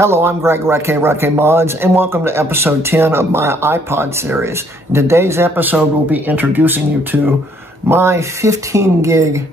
Hello, I'm Greg Hrutkay, Hrutkay Mods, and welcome to episode 10 of my iPod series. In today's episode, we'll be introducing you to my 15 gig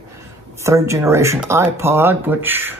third generation iPod, which,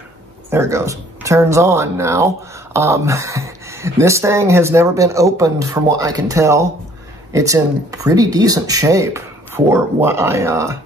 there it goes, turns on now. Um, this thing has never been opened from what I can tell. It's in pretty decent shape for what I uh,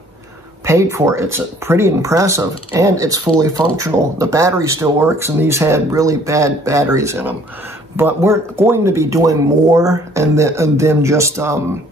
paid for. It's pretty impressive and it's fully functional. The battery still works and these had really bad batteries in them. But we're going to be doing more and then, just um,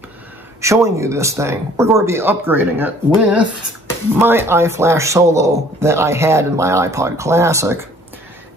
showing you this thing. We're going to be upgrading it with my iFlash Solo that I had in my iPod Classic,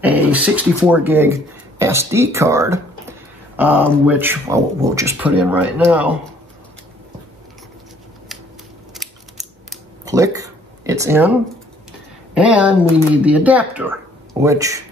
a 64 gig SD card, um, which we'll just put in right now. Click, it's in. And we need the adapter, which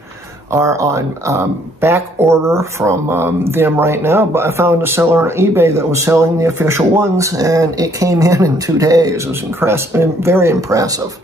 are on um, back order from um, them right now, but I found a seller on eBay that was selling the official ones, and it came in in two days. It was impressive, very impressive.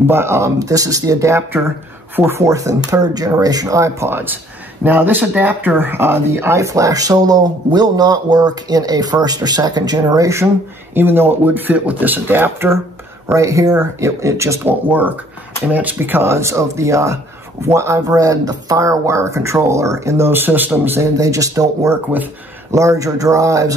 But um, this is the adapter for fourth and third generation iPods. Now, this adapter, uh, the iFlash Solo, will not work in a first or second generation, even though it would fit with this adapter right here, it, it just won't work. And that's because of the, uh, what I've read, the FireWire controller in those systems, and they just don't work with larger drives,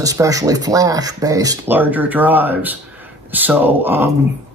especially flash-based larger drives. So um,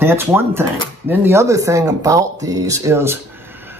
that's one thing. Then the other thing about these is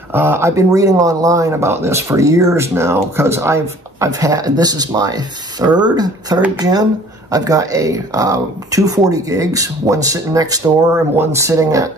uh, I've been reading online about this for years now because I've I've had this is my third third gen I've got a uh, 240 gigs, one sitting next door and one sitting at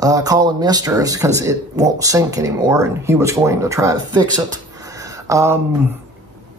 uh, Colin Mister's because it won't sync anymore and he was going to try to fix it. Um,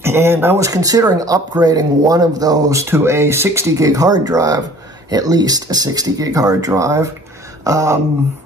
and I was considering upgrading one of those to a 60 gig hard drive, at least a 60 gig hard drive. Um,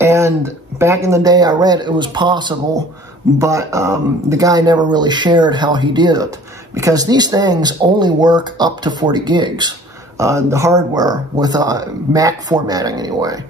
and back in the day I read it was possible, but um, the guy never really shared how he did it because these things only work up to 40 gigs, uh, the hardware with uh, Mac formatting anyway.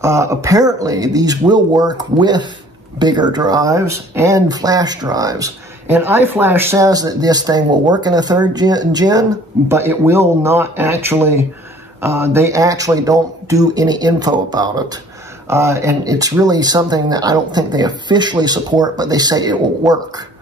Uh, apparently, these will work with bigger drives and flash drives. And iFlash says that this thing will work in a third gen, gen but it will not actually, uh, they actually don't do any info about it. Uh, and it's really something that I don't think they officially support, but they say it will work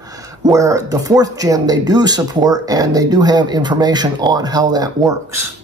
where the fourth gen they do support and they do have information on how that works.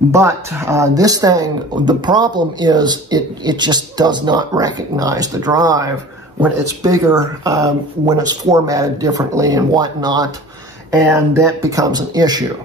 But uh, this thing, the problem is it, it just does not recognize the drive when it's bigger, um, when it's formatted differently and whatnot, and that becomes an issue.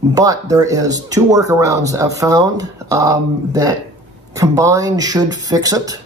But there is two workarounds I've found um, that combined should fix it.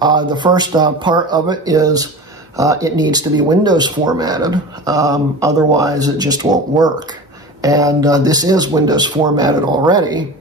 Uh, the first uh, part of it is uh, it needs to be Windows formatted. Um, otherwise, it just won't work. And uh, this is Windows formatted already,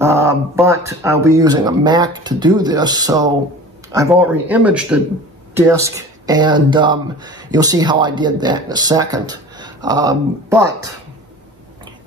uh, but I'll be using a Mac to do this, so I've already imaged the disk, and um, you'll see how I did that in a second. Um, but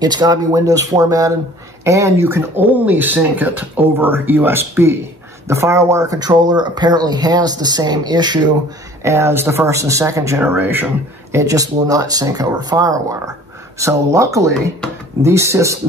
it's got to be Windows formatted, and you can only sync it over USB. The FireWire controller apparently has the same issue as the first and second generation. It just will not sync over FireWire. So luckily, these this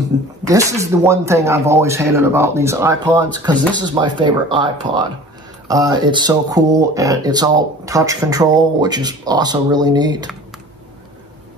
is the one thing I've always hated about these iPods because this is my favorite iPod. Uh, it's so cool and it's all touch control, which is also really neat.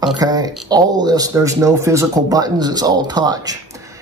Okay, all this, there's no physical buttons, it's all touch.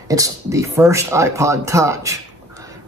It's the first iPod Touch.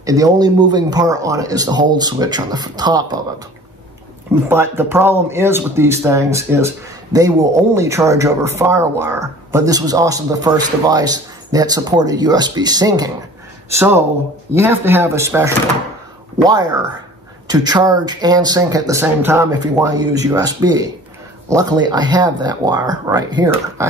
And the only moving part on it is the hold switch on the top of it. But the problem is with these things is they will only charge over FireWire, but this was also the first device that supported USB syncing. So you have to have a special wire to charge and sync at the same time if you want to use USB. Luckily, I have that wire right here. I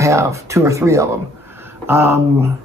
have two or three of them. Um,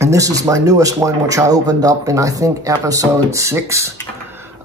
and this is my newest one, which I opened up in, I think, episode six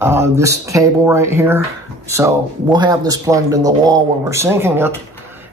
uh, this cable right here. So we'll have this plugged in the wall when we're syncing it.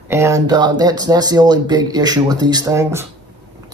And uh, that's, that's the only big issue with these things.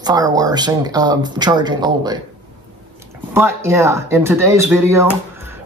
Firewire sync, uh, charging only. But yeah, in today's video,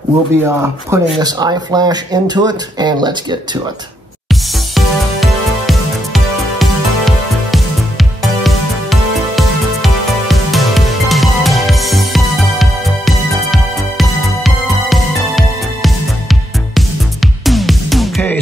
we'll be uh, putting this iFlash into it, and let's get to it.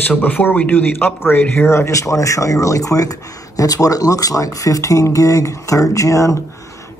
So before we do the upgrade here, I just want to show you really quick. That's what it looks like, 15 gig, third gen.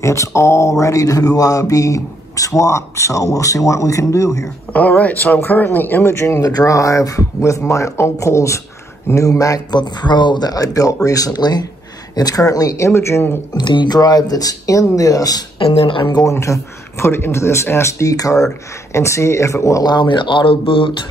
It's all ready to uh, be swapped, so we'll see what we can do here. All right, so I'm currently imaging the drive with my uncle's new MacBook Pro that I built recently. It's currently imaging the drive that's in this, and then I'm going to put it into this SD card and see if it will allow me to auto boot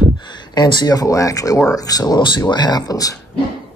and see if it will actually work. So we'll see what happens.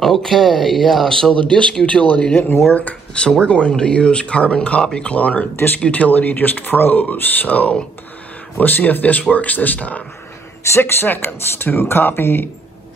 Okay, yeah, so the disk utility didn't work, so we're going to use Carbon Copy Cloner. Disk utility just froze, so we'll see if this works this time. Six seconds to copy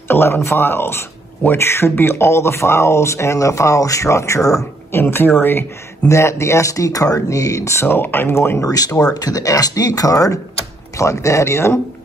11 files, which should be all the files and the file structure, in theory, that the SD card needs. So I'm going to restore it to the SD card, plug that in,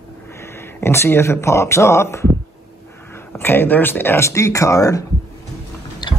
and see if it pops up. Okay, there's the SD card.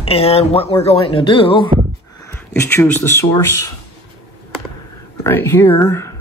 And what we're going to do is choose the source right here.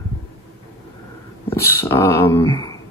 Let's um,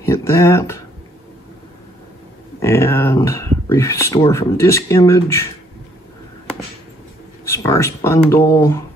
hit that and restore from disk image, sparse bundle,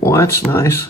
Well, that's nice.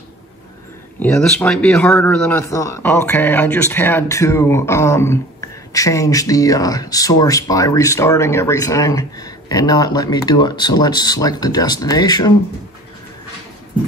Yeah, this might be harder than I thought. Okay, I just had to um, change the uh, source by restarting everything and not let me do it. So let's select the destination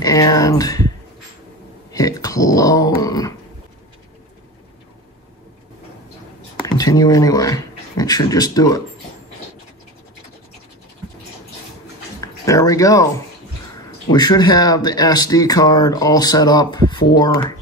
and hit clone. Continue anyway. It should just do it. There we go we should have the SD card all set up for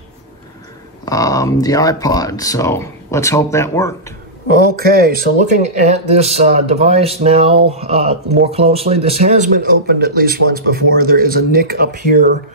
um, the iPod. So let's hope that worked. Okay, so looking at this uh, device now uh, more closely, this has been opened at least once before. There is a nick up here,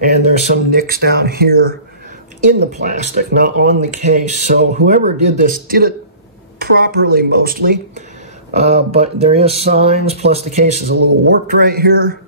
and there's some nicks down here in the plastic, not on the case. So whoever did this did it properly mostly, uh, but there is signs, plus the case is a little warped right here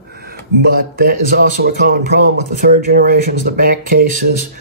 but that is also a common problem with the third generations, the back cases.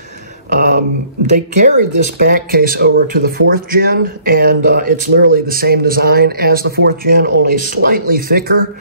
Um, they carried this back case over to the fourth gen, and uh, it's literally the same design as the fourth gen, only slightly thicker.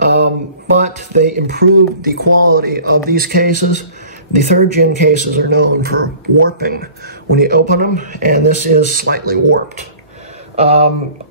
Um, but they improved the quality of these cases. The third gen cases are known for warping when you open them, and this is slightly warped. Um,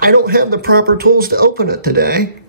I don't have the proper tools to open it today.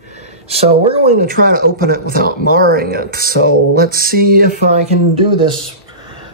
So we're going to try to open it without marring it. So let's see if I can do this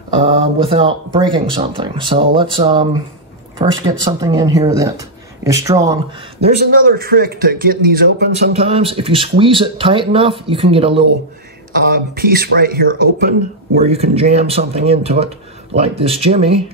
uh, without breaking something. So let's um, first get something in here that is strong. There's another trick to getting these open sometimes. If you squeeze it tight enough, you can get a little uh, piece right here open where you can jam something into it, like this jimmy.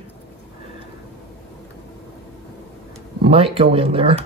Might go in there.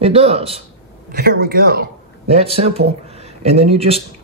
It does. There we go. That simple. And then you just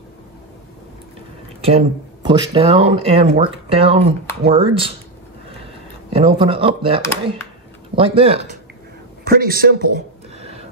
can push down and work down words and open it up that way, like that. Pretty simple.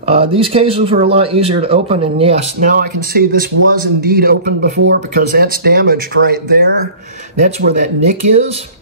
Uh, these cases were a lot easier to open, and yes, now I can see this was indeed opened before because that's damaged right there. That's where that nick is,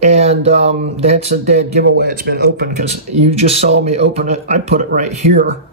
and um, that's a dead giveaway. It's been opened because you just saw me open it. I put it right here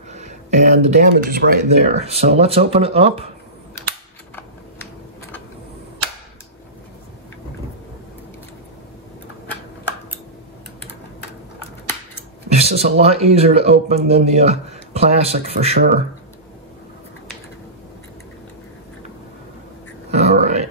and the damage is right there. So let's open it up. This is a lot easier to open than the uh, Classic for sure. All right,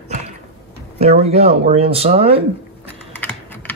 there we go. We're inside.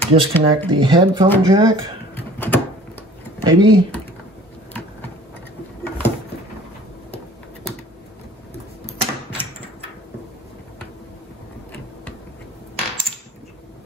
Disconnect the headphone jack. Maybe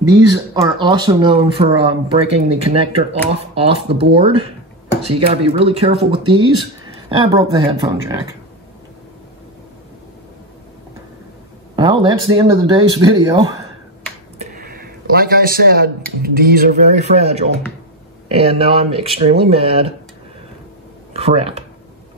These are also known for um, breaking the connector off off the board. So you gotta be really careful with these. I broke the headphone jack. Well, that's the end of the day's video. Like I said, these are very fragile. And now I'm extremely mad. Crap.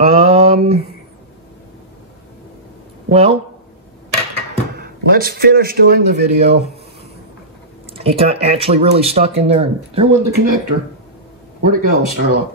Um, well, let's finish doing the video. It got actually really stuck in there. There went the connector. Where'd it go, Starla?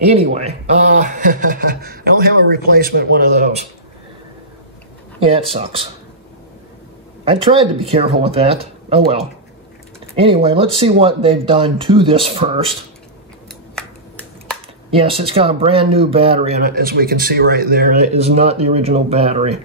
Anyway, uh, I don't have a replacement one of those. Yeah, it sucks. I tried to be careful with that. Oh well. Anyway, let's see what they've done to this first. Yes, it's got a brand new battery in it, as we can see right there. It is not the original battery.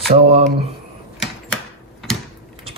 So, um,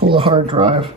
pull the hard drive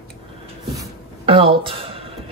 out,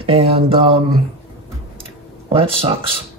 and, um, well, that sucks.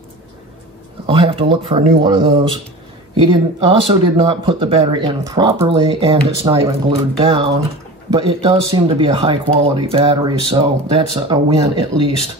I'll have to look for a new one of those. He did also did not put the battery in properly, and it's not even glued down, but it does seem to be a high quality battery, so that's a, a win at least.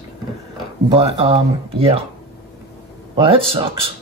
But, um, yeah. Well, that sucks.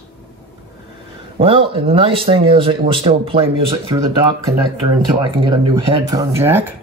Well, and the nice thing is it will still play music through the dock connector until I can get a new headphone jack.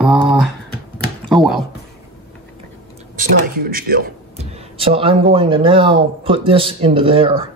Uh, oh well. It's not a huge deal. So I'm going to now put this into there.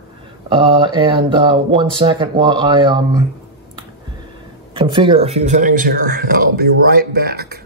Uh, and uh, one second while I um, configure a few things here. I'll be right back.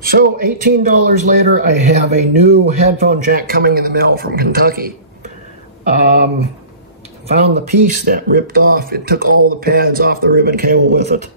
So $18 later, I have a new headphone jack coming in the mail from Kentucky. Um, found the piece that ripped off. It took all the pads off the ribbon cable with it.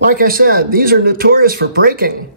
Like I said, these are notorious for breaking.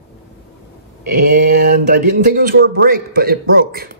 And I didn't think it was going to break, but it broke.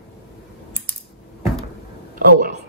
Oh well.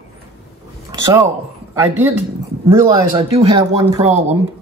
So, I did realize I do have one problem.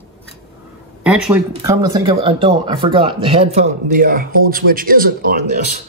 Actually, come to think of it, I don't. I forgot. The headphone, the uh, hold switch isn't on this.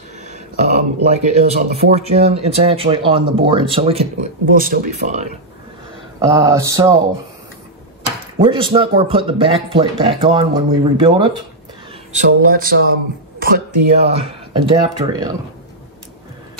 Um, like it is on the fourth gen, it's actually on the board, so we can we'll still be fine. Uh, so we're just not going to put the back plate back on when we rebuild it. So let's um, put the uh, adapter in.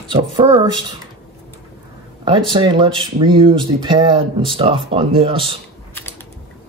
So first, I'd say let's reuse the pad and stuff on this,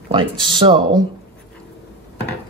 like so. And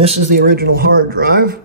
this is the original hard drive.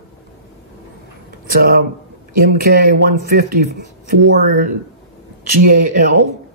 It's a MK154 GAL,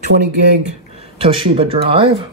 20 gig Toshiba drive.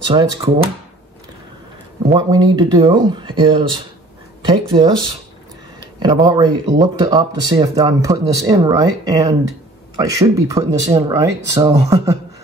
So that's cool. What we need to do is take this, and I've already looked it up to see if I'm putting this in right, and I should be putting this in right, so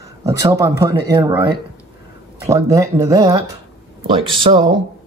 let's hope I'm putting it in right. Plug that into that, like so.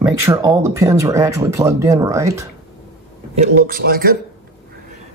Make sure all the pins are actually plugged in right. It looks like it.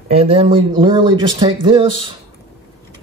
And then we literally just take this,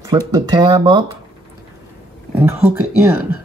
flip the tab up, and hook it in.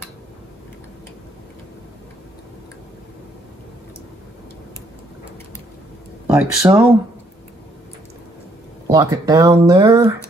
Like so. Lock it down there.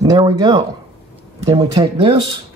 And there we go. Then we take this,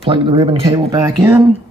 plug the ribbon cable back in,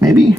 maybe.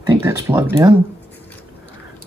I think that's plugged in.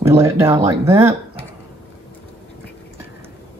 We lay it down like that.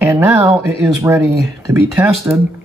And now it is ready to be tested.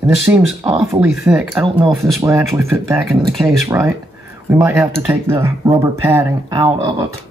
And this seems awfully thick. I don't know if this will actually fit back into the case right. We might have to take the rubber padding out of it.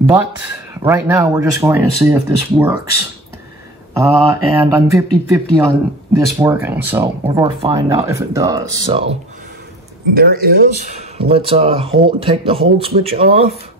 But right now we're just going to see if this works. Uh, and I'm 50-50 on this working, so we're going to find out if it does. So there is. Let's uh, hold, take the hold switch off.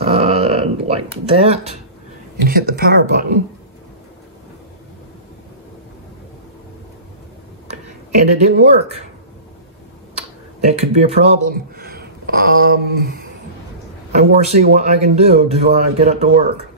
Uh, like that. And hit the power button. And it didn't work. That could be a problem. Um, I want to see what I can do to uh, get it to work.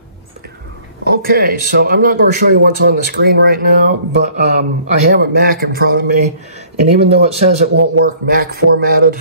Okay, so I'm not going to show you what's on the screen right now, but um, I have a Mac in front of me, and even though it says it won't work Mac formatted,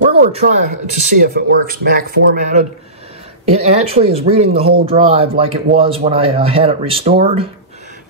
we're going to try to see if it works Mac formatted. It actually is reading the whole drive like it was when I uh, had it restored,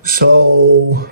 so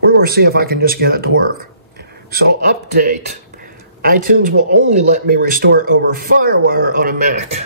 we're going to see if I can just get it to work. So update, iTunes will only let me restore it over FireWire on a Mac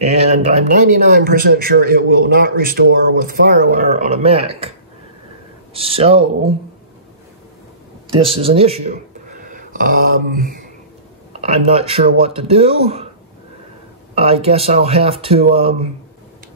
and I'm 99% sure it will not restore with FireWire on a Mac. So, this is an issue. Um, I'm not sure what to do. I guess I'll have to um,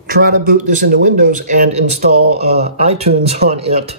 try to boot this into Windows and install uh, iTunes on it.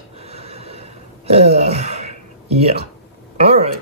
Uh, yeah. All right.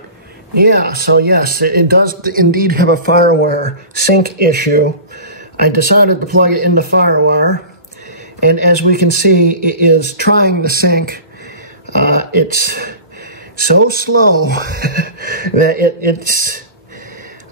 Yeah, so yes, it does indeed have a FireWire sync issue. I decided to plug it in into FireWire, and as we can see, it is trying to sync. Uh, it's so slow that it, it's,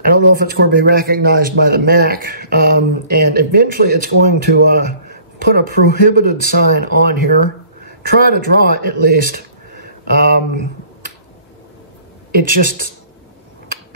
I don't know if it's going to be recognized by the Mac, um, and eventually it's going to uh, put a prohibited sign on here, try to draw it at least. Um, it just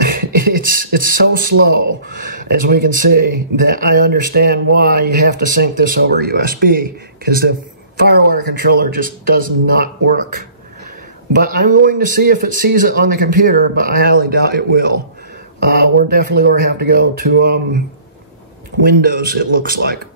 it's it's so slow as we can see that I understand why you have to sync this over USB because the FireWire controller just does not work. But I'm going to see if it sees it on the computer, but I highly doubt it will. Uh, we're definitely going to have to go to um, Windows, it looks like.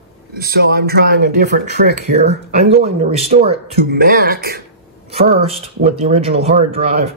So I'm trying a different trick here. I'm going to restore it to Mac first with the original hard drive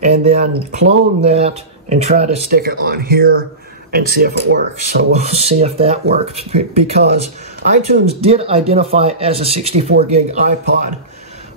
and then clone that and try to stick it on here and see if it works. So we'll see if that works because iTunes did identify as a 64 gig iPod,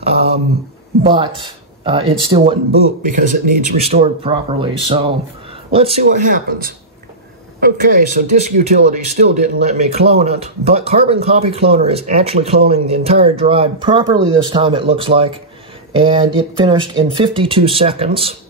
um, but uh, it still wouldn't boot because it needs restored properly. So let's see what happens. Okay, so disk utility still didn't let me clone it, but Carbon Copy Cloner is actually cloning the entire drive properly this time, it looks like, and it finished in 52 seconds.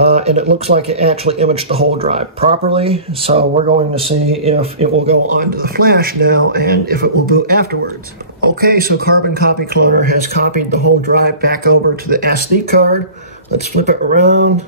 Uh, and it looks like it actually imaged the whole drive properly. So we're going to see if it will go onto the flash now and if it will boot afterwards. Okay, so Carbon Copy Cloner has copied the whole drive back over to the SD card. Let's flip it around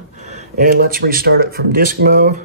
and let's restart it from disk mode.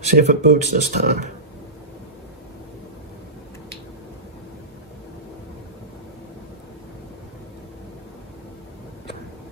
See if it boots this time.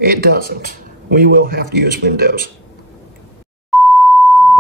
It doesn't we will have to use Windows.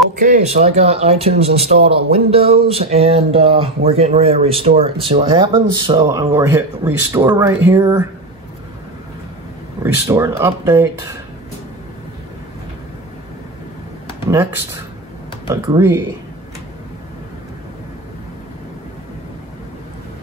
Okay, so I got iTunes installed on Windows, and uh, we're getting ready to restore it and see what happens. So I'm going to hit restore right here, restore and update, next, agree.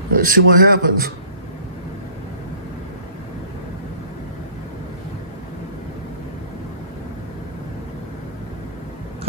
Let's see what happens.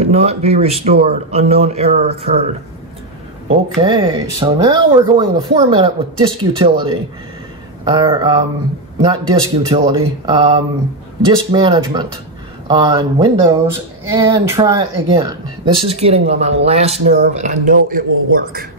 Could not be restored. Unknown error occurred. Okay, so now we're going to format it with disk utility. Or, um, not disk utility, um, disk management on Windows and try again. This is getting on my last nerve and I know it will work.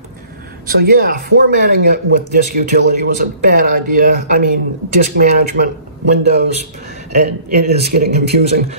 So yeah, formatting it with disk utility was a bad idea. I mean, disk management, Windows, and it is getting confusing.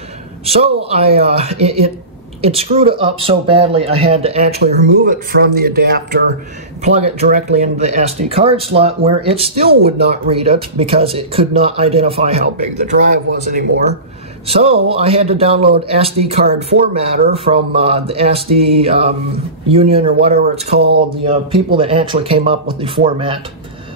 So I, uh, it, it it screwed it up so badly I had to actually remove it from the adapter, plug it directly into the SD card slot where it still would not read it because it could not identify how big the drive was anymore. So I had to download SD card formatter from uh, the SD um, Union or whatever it's called, the uh, people that actually came up with the format,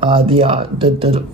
uh, the, uh, the, the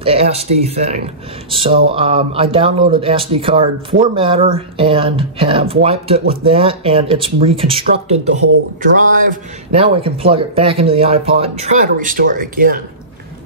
SD thing. So um, I downloaded SD card formatter and have wiped it with that and it's reconstructed the whole drive. Now we can plug it back into the iPod and try to restore it again.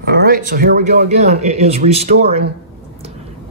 All right, so here we go again. It is restoring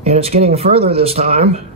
and it's getting further this time.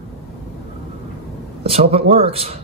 Let's hope it works.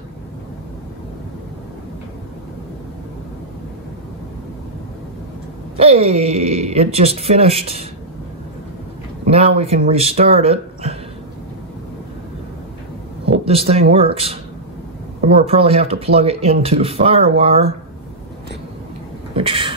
Hey, it just finished now we can restart it. Hope this thing works. We're going to probably have to plug it into FireWire, which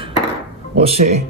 we'll see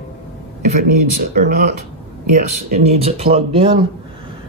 if it needs it or not. Yes, it needs it plugged in.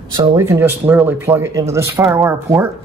So we can just literally plug it into this FireWire port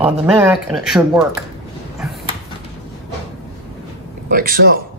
on the Mac and it should work. Like so.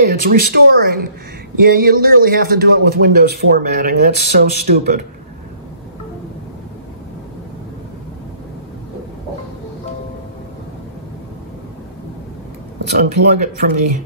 Hey, it's restoring. Yeah, you literally have to do it with Windows formatting. That's so stupid. Let's unplug it from the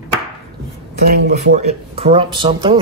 thing before it corrupts something.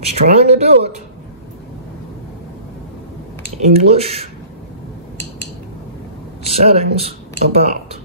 Just trying to do it. English settings about.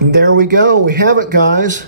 There we go. We have it, guys.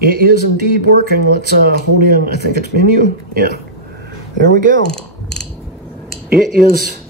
It is indeed working. Let's uh, hold in, I think it's menu. Yeah. There we go. It is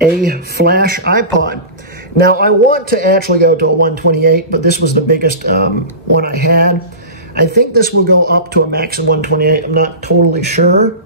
a flash iPod. Now, I want to actually go to a 128, but this was the biggest um, one I had. I think this will go up to a max of 128. I'm not totally sure.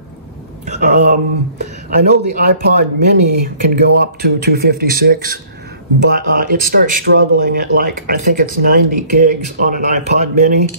Um, I know the iPod mini can go up to 256, but uh, it starts struggling at like, I think it's 90 gigs on an iPod mini.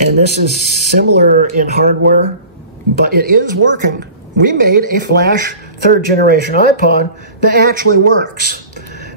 And this is similar in hardware, but it is working. We made a flash third generation iPod that actually works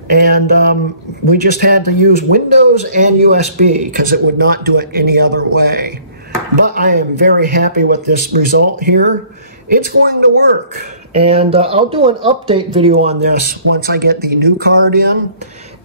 and um, we just had to use Windows and USB because it would not do it any other way. But I am very happy with this result here. It's going to work, and uh, I'll do an update video on this once I get the new card in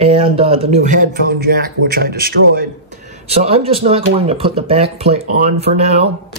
and uh, the new headphone jack, which I destroyed. So I'm just not going to put the back plate on for now.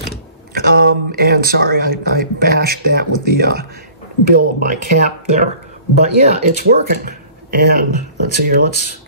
Um, and sorry, I, I, bashed that with the uh, bill of my cap there. But yeah, it's working. And let's see here, let's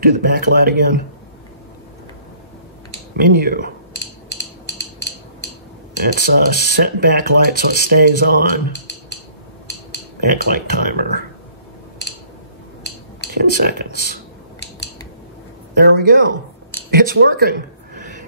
do the backlight again. Menu. It's a set backlight so it stays on. Backlight timer. 10 seconds. There we go. It's working.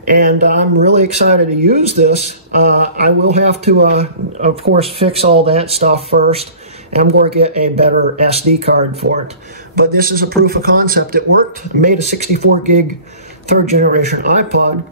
And I'm really excited to use this. Uh, I will have to, uh, of course, fix all that stuff first I'm going to get a better SD card for it. But this is a proof of concept. It worked. I made a 64 gig third generation iPod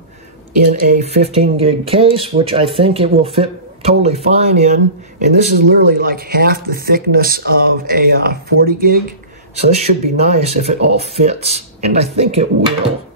in a 15 gig case, which I think it will fit totally fine in. And this is literally like half the thickness of a uh, 40 gig. So this should be nice if it all fits. And I think it will.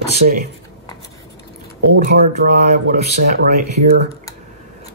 Let's see. Old hard drive would have sat right here.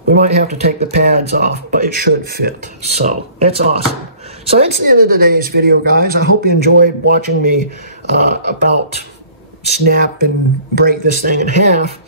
We might have to take the pads off, but it should fit. So it's awesome. So that's the end of today's video, guys. I hope you enjoyed watching me uh, about snap and break this thing in half.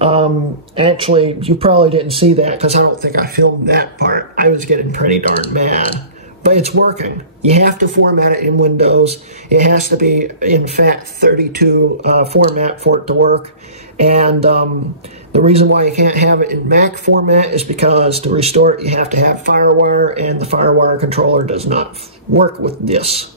Um, actually, you probably didn't see that because I don't think I filmed that part. I was getting pretty darn mad. But it's working. You have to format it in Windows. It has to be in FAT32 uh, format for it to work. And um, the reason why you can't have it in Mac format is because to restore it, you have to have FireWire, and the FireWire controller does not work with this.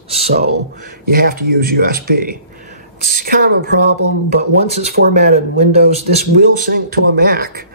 So you have to use USB. It's kind of a problem, but once it's formatted in Windows, this will sync to a Mac.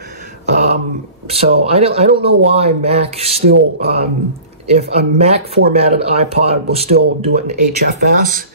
Um, so I don't, I don't know why Mac still, um, if a Mac formatted iPod will still do it in HFS,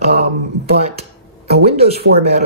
um, but a Windows format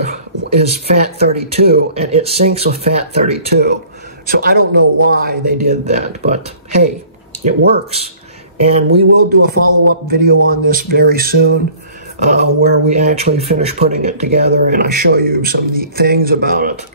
is FAT32 and it syncs with FAT32. So I don't know why they did that, but hey, it works. And we will do a follow-up video on this very soon uh, where we actually finish putting it together and I show you some neat things about it.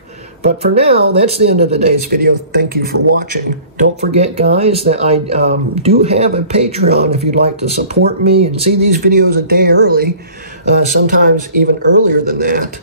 But for now, that's the end of today's video. Thank you for watching. Don't forget, guys, that I um, do have a Patreon if you'd like to support me and see these videos a day early, uh, sometimes even earlier than that.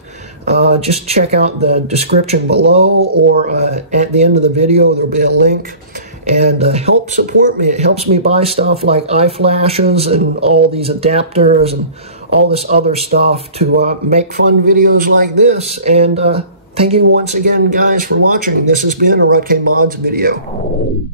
Uh, just check out the description below or uh, at the end of the video, there'll be a link. And uh, help support me. It helps me buy stuff like iFlashes and all these adapters and all this other stuff to uh, make fun videos like this. And uh, Thank you once again, guys, for watching. This has been a Hrutkay Mods video.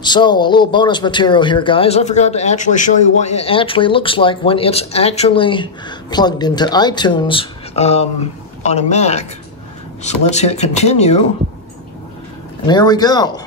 So, a little bonus material here, guys. I forgot to actually show you what it actually looks like when it's actually plugged into iTunes um, on a Mac. So let's hit continue. And there we go.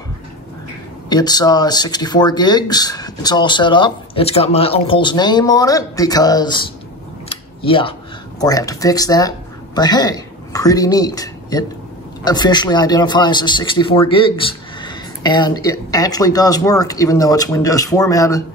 It's uh, 64 gigs. It's all set up. It's got my uncle's name on it because, yeah, or have to fix that. But hey, pretty neat. It officially identifies as 64 gigs and it actually does work even though it's Windows formatted.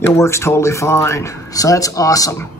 It works totally fine. So that's awesome.